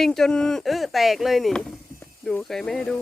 วิ่งจนเออแตกเลยนี่ ดูใครไม่ให้ดู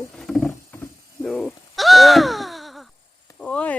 ดู โอ้ยโอ้ย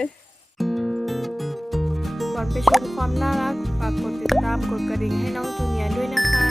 ก่อนไปชมความน่ารักฝากกดติดตามกดกระดิ่งให้น้องจูเนียร์ด้วยนะคะ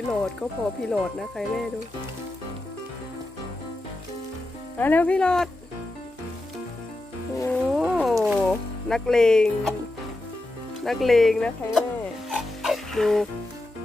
พี่โหลดก็พอพี่โหลดนะใครแม่ดูมาเร็วพี่โหลดโอ้นักเลง นักเลงนะใครแม่ดู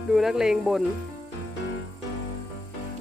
ดูนักเลงบน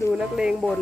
ดูนักเลงบน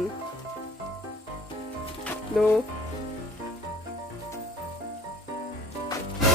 ดู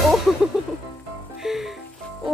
โอ้โอ้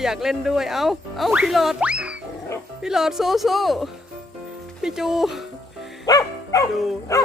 อดก็อยากเล่นด้วย เอาเอาพี่หลอด พี่หลอดสู้สู้พี่จู ดูดู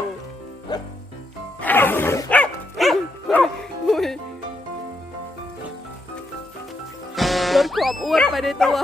ลดความอ้วนไปในตัว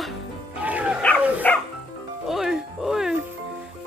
โอ้ยโอ้ย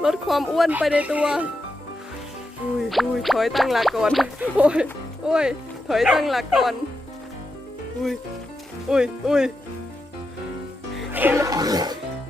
ลดความอ้วนไปในตัวอุ้ยอุ้ยถอยตั้งหลักก่อน โอ้ยโอ้ยถอยตั้งหลักก่อน อุ้ยอุ้ยอุ้ย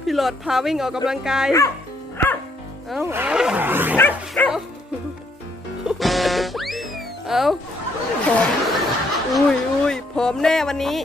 พี่หลอดพาวิ่งออกกำลังกาย เอาเอาเอาเอาพร้อมอุ้ยอุ้ยพร้อมแน่วันนี้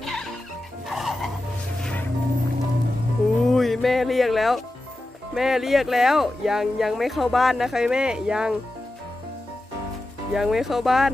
อุ้ยแม่เรียกแล้ว แม่เรียกแล้ว ยังยังไม่เข้าบ้านนะคะแม่ยัง ยังไม่เข้าบ้าน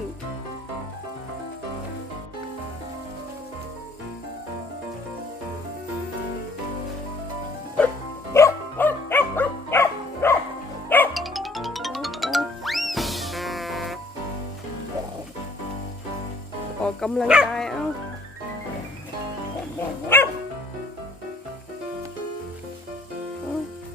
โอ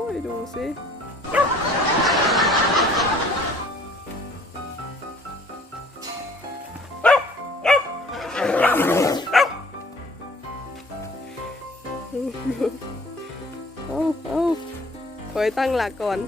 ้ยดูสิ เอาเอาถอยตั้งหลักก่อน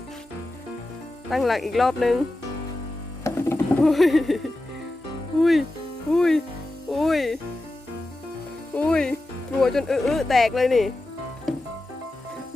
ตั้งหลักอีกรอบนึงอุ้ยอุ้ยอุ้ยอุ้ยอุ้ยกลัวจนอื้ออื้อแตกเลยนี่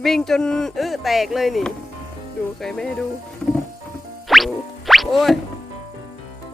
วิ่งจนอื้อแตกเลยนี่ ดูใครไม่ให้ดูดูโอ้ย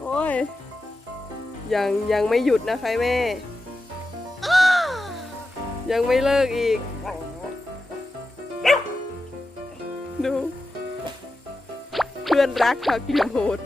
โอ้ยยังยังไม่หยุดนะใครแม่ ยังไม่เลิกอีก ดู เพื่อนรักค่ะกินโหด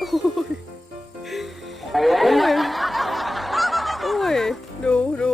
โอ้ย โอ้ย ดูดู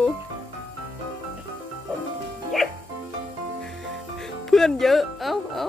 เพื่อนเยอะ เอ้าเอ้า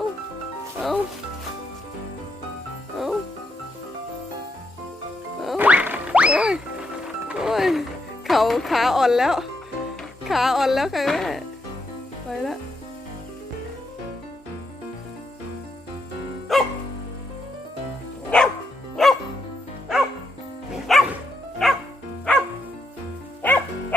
เอ้า ขาขาอ่อนแล้ว ขาอ่อนแล้วใครแม่ไปแล้ว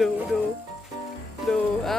ดูดูดูเอ้า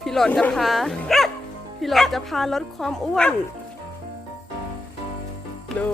พี่หลอดจะพา พี่หลอดจะพาลดความอ้วน ดู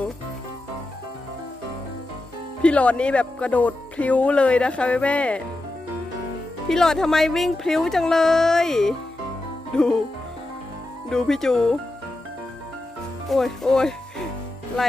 พี่หลอดนี่แบบกระโดดพลิ้วเลยนะคะแม่พี่หลอดทำไมวิ่งพลิ้วจังเลย ดู ดูพี่จู โอ้ยโอ้ยไล่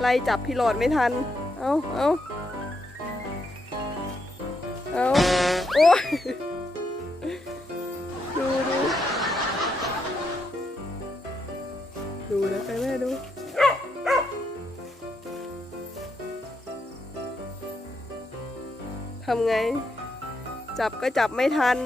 ไล่จับพี่หลอดไม่ทัน เอาเอาเอ้ยดูด ทำไง จับก็จับไม่ทัน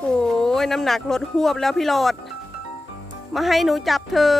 โอ้ยน้ำหนักลดหวบแล้วพี่หลอด มาให้หนูจับเธอ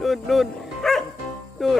นุ่นนุ่นนุ่น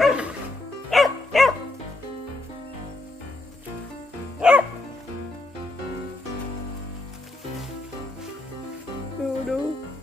ดูดูดู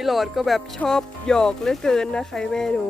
พี่หลอดก็แบบชอบหยอกเหลือเกินนะใครแม่ดู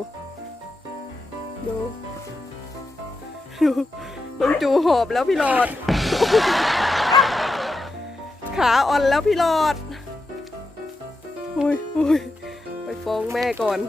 ดูดูน้องจูหอบแล้วพี่หลอด ขาอ่อนแล้วพี่หลอดอุ้ยอุ้ยไปฟ้องแม่ก่อน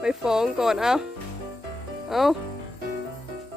ไปฟ้องก่อนเอาเอา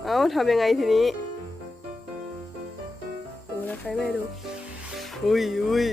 เอาทำยังไงทีนี้ดูนะใครแม่ดูอุ้ยอุ้ย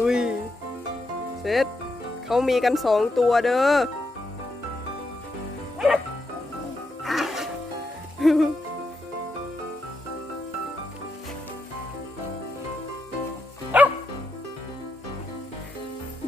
อุ้ยเสร็จเขามีกันสองตัวเด้อ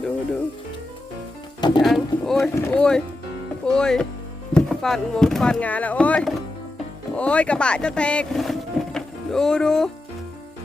ดูดูยังโอ้ยโอ้ยโอ้ยฟาดงวงฟาดงานแล้วโอ้ยโอ้ยกระบะจะแตก ดูดู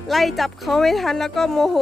ไล่จับเขาไม่ทันแล้วก็โมโห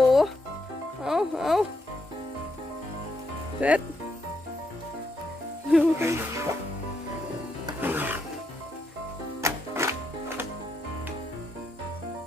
เอาเอาเสร็จดู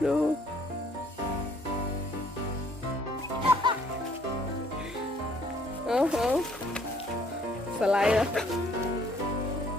ดูเอาเอาสไลด์นะ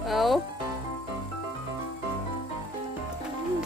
เอา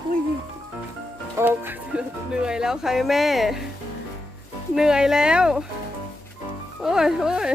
อุ๊ยออกเหนื่อยแล้วใครแม่ เหนื่อยแล้ว โอ้ยโอ้ย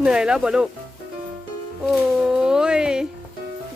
เหนื่อยแล้วบ่ลูก โอ้ย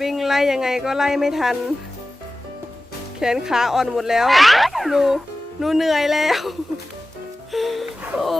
วิ่งไล่ยังไงก็ไล่ไม่ทัน แขนขาอ่อนหมดแล้วหนูหนูเหนื่อยแล้ว โอ้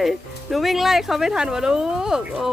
ยหนูวิ่งไล่เขาไม่ทันวะลูก โอ้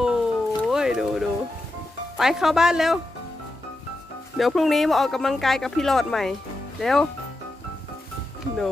ยดูดูไปเข้าบ้านเร็ว เดี๋ยวพรุ่งนี้มาออกกำลังกายกับพี่หลอดใหม่ เร็วดู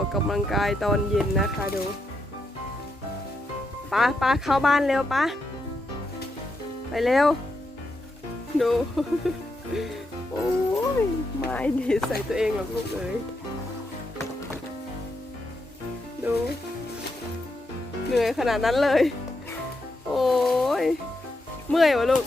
ออกกำลังกายตอนเย็นนะคะดูป้าป้าเข้าบ้านเร็วป้าไปเร็ว ดู โอ้ยไม้ดีใส่ตัวเองหรอกลูกเอ้ยดู เหนื่อยขนาดนั้นเลย โอ้ย เมื่อยวะลูก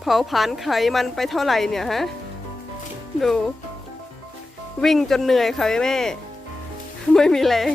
เผาผลาญไขมันไปเท่าไหร่เนี่ยฮะ ดู วิ่งจนเหนื่อยค่ะแม่ ไม่มีแรง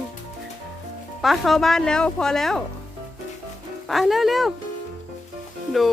ป้าเข้าบ้านแล้วพอแล้วป้าเร็วเร็วๆดู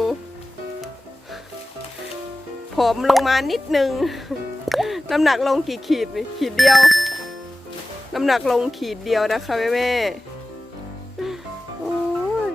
ผอมลงมานิดนึง น้ำหนักลงกี่ขีดนี่ขีดเดียว น้ำหนักลงขีดเดียวนะคะแม่แม่ๆ